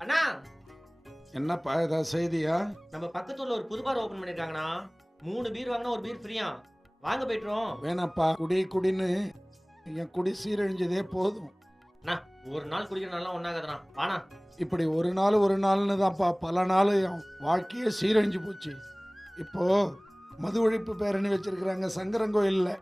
அண்ணா! என்னப்பா ஏதாவது செய்தியா? நம்ம பக்கத்துல ஒரு புது பார் ஓபன் பண்ணிருக்காங்கண்ணா. மூணு பீர் வாங்கினா ஒரு பீர் ஃப்ரீயா வாங்க போயிட்டுறோம். வேணாப்பா குடி குடின்னு. என் குடி சீரழிஞ்சதே போதும். அண்ணா ஒரு நாள் குடிக்கிறனால ஒன்னாகாதுண்ணா வாண்ணா. இப்படி ஒரு நாள் ஒரு நாள்னு தான்ப்பா. பல நாள் என் வாழ்க்கையே சீரழிஞ்சு போச்சு. இப்போ மது ஒழிப்பு பேரணி வச்சிருக்கிறாங்க சங்கரங்கோயிலில்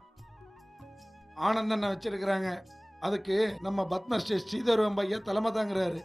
ஆனந்தண்ணன் வச்சிருக்கிறாங்க. அதுக்கு நம்ம பத்மஸ்ரீ ஸ்ரீதர்வம் பையா தலைமை தாங்கிறாரு.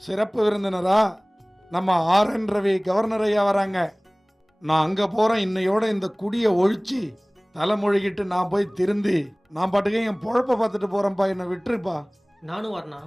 சிறப்பு விருந்தினரா? நம்ம ஆர். என். ரவி கவர்னர் ஐயா வராங்க. நான் அங்கே போகிறேன் இன்னையோட இந்த குடியை ஒழிச்சு தலைமொழிகிட்டு நான் போய் திருந்தி நான் பாட்டுக்கே என் பொழப்ப பார்த்துட்டு போகிறேன்ப்பா என்னை விட்டுருப்பா. நானும் வரேண்ணா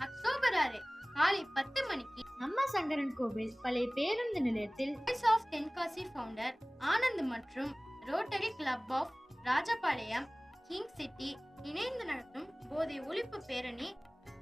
அக்டோபர் ஆறு காலை பத்து மணிக்கு நம்ம சங்கரன் கோவில் பழைய பேருந்து நிலையத்தில் voice of Tenkasi founder Anand மற்றும் rotary club of Rajapalayam king city இணைந்து நடத்தும் போதை ஒழிப்பு பேரணி.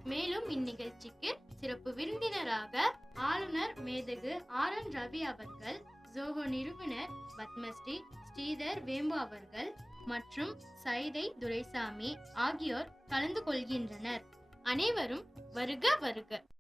மேலும் இந்நிகழ்ச்சிக்கு சிறப்பு விருந்தினராக ஆளுநர் மேதகு ஆர் என் ரவி அவர்கள் ஜோகோ நிறுவனர் பத்மஸ்ரீ ஸ்ரீதர் வேம்பு அவர்கள் மற்றும் சைதை துரைசாமி ஆகியோர் கலந்து கொள்கின்றனர். அனைவரும் வருக வருக.